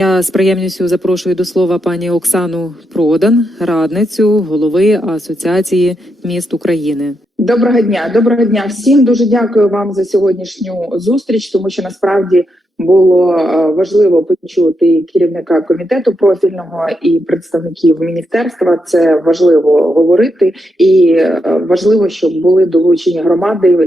Я з приємністю запрошую до слова пані Оксану Продан, радницю голови Асоціації міст України. Доброго дня, доброго дня всім. Дуже дякую вам за сьогоднішню зустріч, тому що насправді було е, важливо почути керівника комітету профільного і представників міністерства. Це важливо говорити, і е, важливо, щоб були долучені громади, і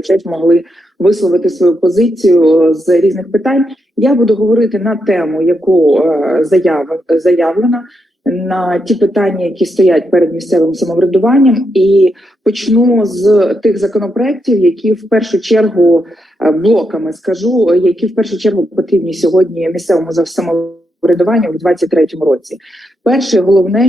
теж могли висловити свою позицію з різних питань. Я буду говорити на тему, яку е, заяв заявлена. На ті питання, які стоять перед місцевим самоврядуванням, і почну з тих законопроєктів, які в першу чергу е, блоками скажу, які в першу чергу потрібні сьогодні місцевому самоврядуванню в 2023 році. Перше, головне,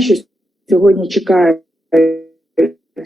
що сьогодні чекають,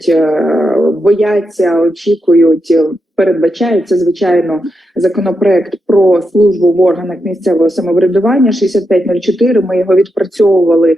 е, бояться, очікують, передбачають це звичайно законопроект про службу в органах місцевого самоврядування 6504. Ми його відпрацьовували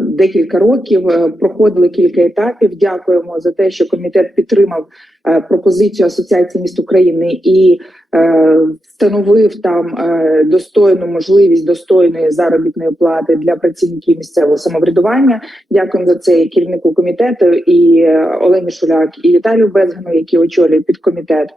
декілька років, е, проходили кілька етапів. Дякуємо за те, що комітет підтримав е, пропозицію Асоціації міст України і е, встановив там е, достойну можливість достойної заробітної плати для працівників місцевого самоврядування. Дякуємо за це і керівнику комітету, і е, Олені Шуляк, і Віталію Безгану, які очолюють підкомітет.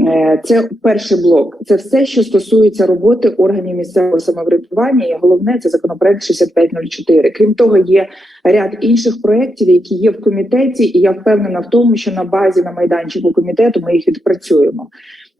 Е, Це перший блок. Це все, що стосується роботи органів місцевого самоврядування. І головне це законопроект 6504. Крім того, є ряд інших проєктів, які є в комітеті, і я впевнена в тому, що на базі на майданчику комітету ми їх відпрацюємо.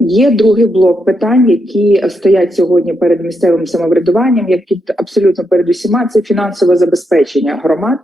Є другий блок питань, які стоять сьогодні перед місцевим самоврядуванням, як під абсолютно перед усіма, це фінансове забезпечення громад.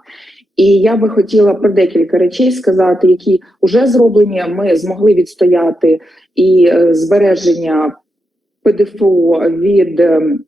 І я би хотіла про декілька речей сказати, які вже зроблені. Ми змогли відстояти і е, збереження ПДФО від е,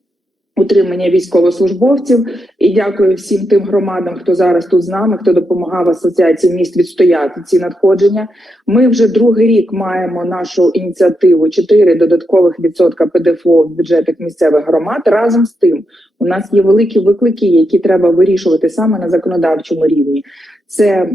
утримання військовослужбовців. І дякую всім тим громадам, хто зараз тут з нами, хто допомагав асоціації міст відстояти ці надходження. Ми вже другий рік маємо нашу ініціативу 4 додаткових відсотка ПДФО в бюджетах місцевих громад. Разом з тим, у нас є великі виклики, які треба вирішувати саме на законодавчому рівні. Це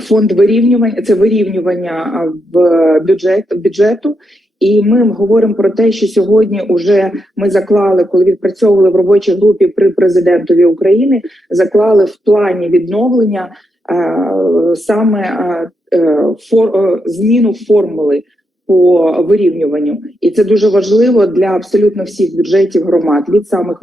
фонд вирівнювання, це вирівнювання в бюджет бюджету. І ми говоримо про те, що сьогодні вже ми заклали, коли відпрацьовували в робочій групі при президентові України, заклали в плані відновлення е, саме е, е, фор, е, зміну формули по вирівнюванню, і це дуже важливо для абсолютно всіх бюджетів громад від самих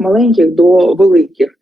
маленьких до великих.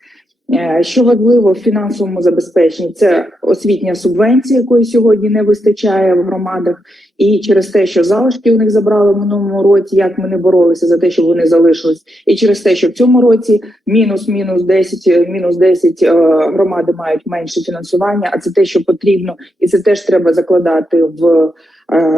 Е, Що важливо в фінансовому забезпеченні, це освітня субвенція, якої сьогодні не вистачає в громадах, і через те, що залишки у них забрали в минулому році, як ми не боролися за те, щоб вони залишились, і через те, що в цьому році мінус мінус 10, мінус 10 е, громади мають менше фінансування. А це те, що потрібно, і це теж треба закладати в е,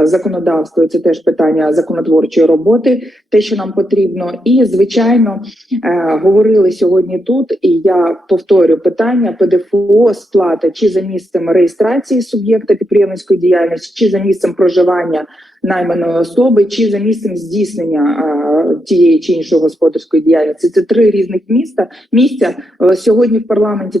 законодавство. Це теж питання законотворчої роботи, те, що нам потрібно, і звичайно е, говорили сьогодні тут. І я повторю питання ПДФО сплата чи за місцем реєстрації суб'єкта підприємницької діяльності, чи за місцем проживання найманої особи, чи за місцем здійснення е, тієї чи іншої господарської діяльності. Це три різних міста. Місця Е, сьогодні в парламенті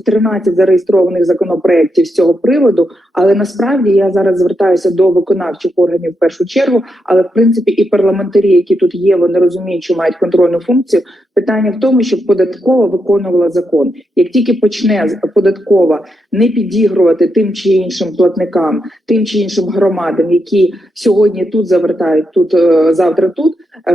13 зареєстрованих законопроєктів з цього приводу. Але насправді я зараз звертаюся до виконавчих органів в першу чергу. Але в принципі і парламентарі, які тут є, вони розуміють, що мають контрольну функцію. Питання в тому, щоб податкова виконувала закон. Як тільки почне податкова не підігрувати тим чи іншим платникам, тим чи іншим громадам, які сьогодні тут завертають, тут е, завтра тут. е,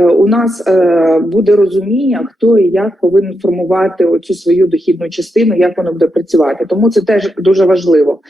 У нас е, буде розуміння, хто і як повинен формувати оцю свою дохідну частину, як воно буде працювати. Тому це теж дуже важливо.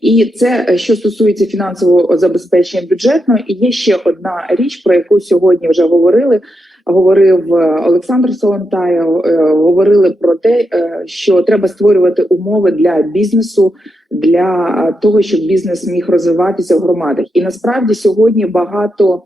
І це що стосується фінансового забезпечення бюджетного. І є ще одна річ, про яку сьогодні вже говорили. Говорив е, Олександр Солонтаєв, е, говорили про те, е, що треба створювати умови для бізнесу, для того, щоб бізнес міг розвиватися в громадах. І насправді сьогодні багато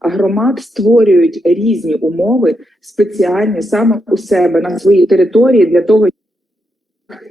громад створюють різні умови спеціальні саме у себе на своїй території для того,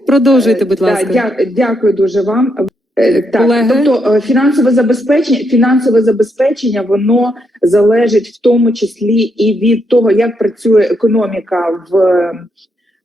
Продовжуйте, будь ласка. дя- дякую дуже вам. Е, Так, Колеги? тобто е, фінансове забезпечення, фінансове забезпечення, воно залежить в тому числі і від того, як працює економіка в е,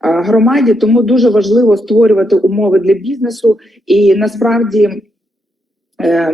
громаді. Тому дуже важливо створювати умови для бізнесу. І насправді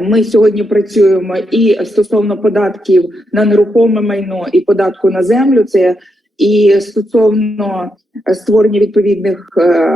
ми сьогодні працюємо і стосовно податків на нерухоме майно, і податку на землю. Це І стосовно створення відповідних е,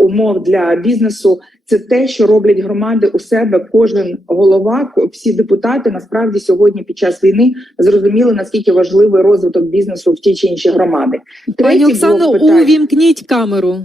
умов для бізнесу, це те, що роблять громади у себе. Кожен голова, всі депутати насправді сьогодні під час війни зрозуміли наскільки важливий розвиток бізнесу в ті чи інші громади. Пані Оксано, увімкніть камеру.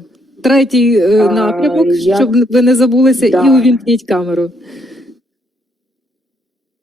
Третій е, А, напрямок, я- щоб ви не забулися, Да. і увімкніть камеру.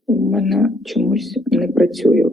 У мене чомусь не працює.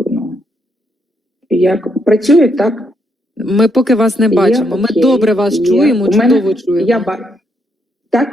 Як працює так? Ми поки вас не Є, бачимо. Ми окей, добре вас є. чуємо, У мене- чуємо. Я ба... так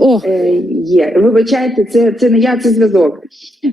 О, е, є. Вибачайте, це, це не я, це зв'язок.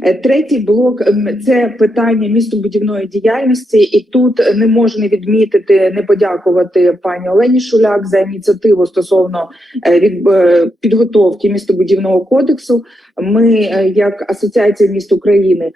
Е, Третій блок це питання містобудівної діяльності, і тут не можна відмітити, не подякувати пані Олені Шуляк за ініціативу стосовно е, від е, підготовки містобудівного кодексу. Ми, е, як Асоціація міст України,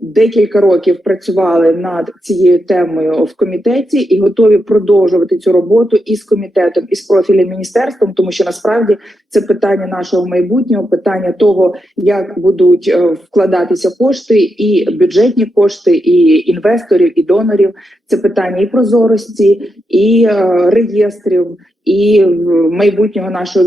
декілька років працювали над цією темою в комітеті і готові продовжувати цю роботу із комітетом, і з профільним міністерством, тому що насправді це питання нашого майбутнього, питання того, як будуть е, вкладатися кошти, і бюджетні кошти, і інвесторів, і донорів. Це питання і прозорості, і е, реєстрів, і е, майбутнього нашого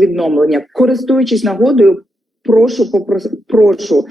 відновлення. Користуючись нагодою, прошу попрос- прошу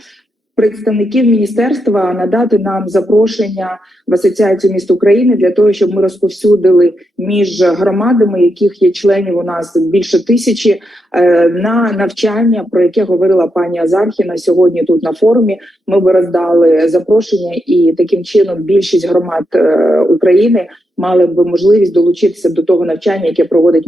представників міністерства надати нам запрошення в асоціацію міст України для того, щоб ми розповсюдили між громадами, яких є членів у нас більше тисячі, е, на навчання, про яке говорила пані Азархіна сьогодні тут на форумі. Ми би роздали запрошення, і таким чином більшість громад е, України мали б можливість долучитися до того навчання, яке проводить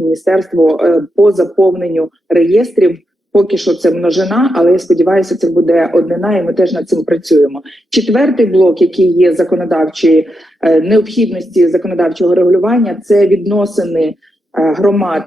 міністерство е, по заповненню реєстрів. Поки що це множина, але я сподіваюся, це буде однина, і ми теж над цим працюємо. Четвертий блок, який є законодавчої е, необхідності законодавчого регулювання, це відносини е, громад,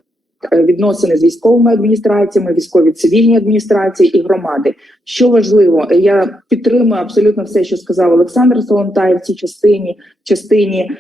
е, відносини з військовими адміністраціями, військові цивільні адміністрації і громади. Що важливо, я підтримую абсолютно все, що сказав Олександр Солонтай в цій частині, частині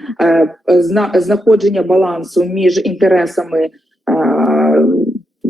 зна, знаходження балансу між інтересами. Е,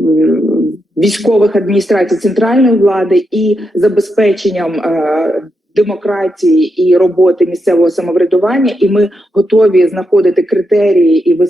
Військових адміністрацій центральної влади і забезпеченням е, демократії і роботи місцевого самоврядування, і ми готові знаходити критерії і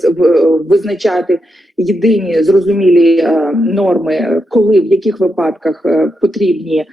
визначати єдині зрозумілі е, норми, коли в яких випадках потрібні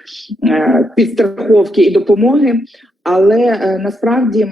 підстраховки і допомоги. Але насправді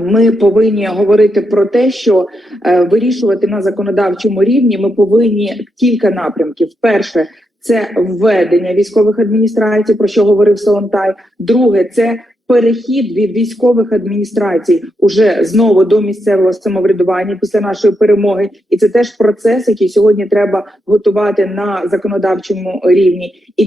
ми повинні говорити про те, що е, вирішувати на законодавчому рівні ми повинні кілька напрямків. Перше це введення військових адміністрацій, про що говорив Солонтай. Друге, це перехід від військових адміністрацій уже знову до місцевого самоврядування після нашої перемоги, і це теж процес, який сьогодні треба готувати на законодавчому рівні. І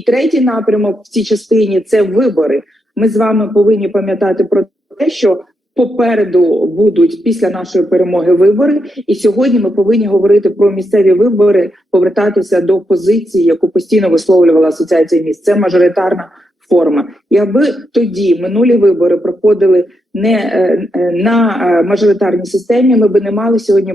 третій напрямок в цій частині це вибори. Ми з вами повинні пам'ятати про те, що попереду будуть після нашої перемоги вибори, і сьогодні ми повинні говорити про місцеві вибори, повертатися до позиції, яку постійно висловлювала асоціація міст. Це мажоритарна форма. І аби тоді минулі вибори проходили не е, е, на е, мажоритарній системі, ми би не мали сьогодні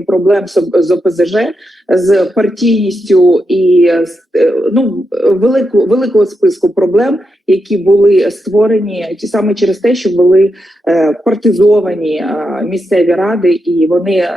проблем з ОПЗЖ, з партійністю і ну велику великого списку проблем, які були створені ті саме через те, що були партизовані місцеві ради, і вони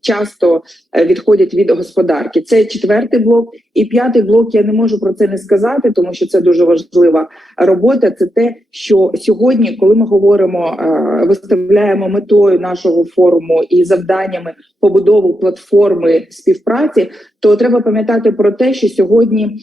часто відходять від господарки. Це четвертий блок, і п'ятий блок. Я не можу про це не сказати, тому що це дуже важлива робота. Це те, що сьогодні, коли ми говоримо, е, виставляємо метою нашого форуму і завданнями побудову платформи співпраці, то треба пам'ятати про те, що сьогодні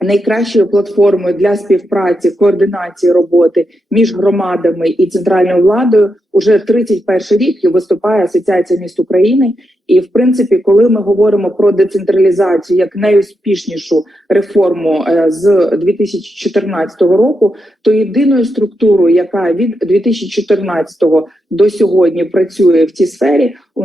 найкращою платформою для співпраці, координації роботи між громадами і центральною владою уже 31 рік і виступає Асоціація міст України. І в принципі, коли ми говоримо про децентралізацію як найуспішнішу реформу е, з 2014 року, то єдиною структурою, яка від 2014 до сьогодні працює в цій сфері, у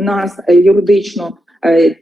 нас е, юридично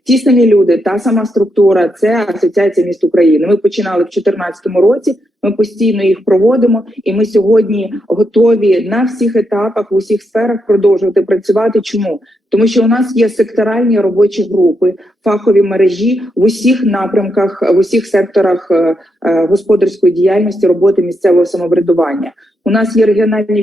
Ті самі люди, та сама структура, це асоціація міст України. Ми починали в 2014 році. Ми постійно їх проводимо, і ми сьогодні готові на всіх етапах, в усіх сферах продовжувати працювати. Чому? Тому що у нас є секторальні робочі групи, фахові мережі в усіх напрямках, в усіх секторах е, е, господарської діяльності роботи місцевого самоврядування. У нас є регіональні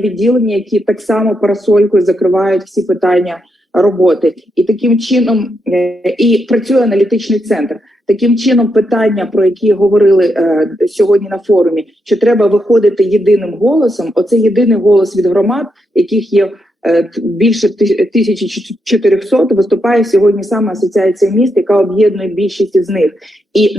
відділення, які так само парасолькою закривають всі питання роботи, і таким чином е, і працює аналітичний центр. Таким чином, питання, про які говорили е, сьогодні на форумі, що треба виходити єдиним голосом. Оце єдиний голос від громад, яких є е, більше ти- 1400, виступає сьогодні саме асоціація міст, яка об'єднує більшість із них. І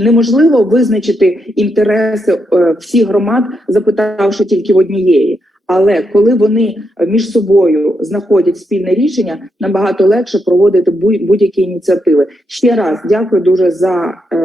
неможливо визначити інтереси е, всіх громад, запитавши тільки в однієї. Але коли вони е, між собою знаходять спільне рішення, набагато легше проводити будь- будь-які ініціативи. Ще раз дякую дуже за е,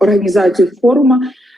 організацію форуму.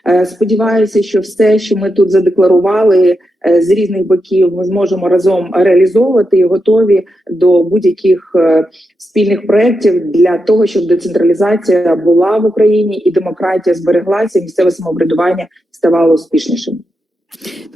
Е, сподіваюся, що все, що ми тут задекларували е, з різних боків, ми зможемо разом реалізовувати і готові до будь-яких е, спільних проєктів для того, щоб децентралізація була в Україні і демократія збереглася, і місцеве самоврядування ставало успішнішим.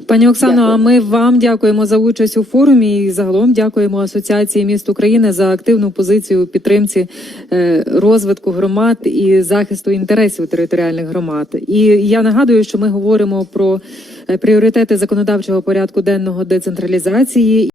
Пані Оксано, Дякую. а ми вам дякуємо за участь у форумі і загалом дякуємо Асоціації міст України за активну позицію у підтримці е, розвитку громад і захисту інтересів територіальних громад. І я нагадую, що ми говоримо про е, пріоритети законодавчого порядку денного децентралізації.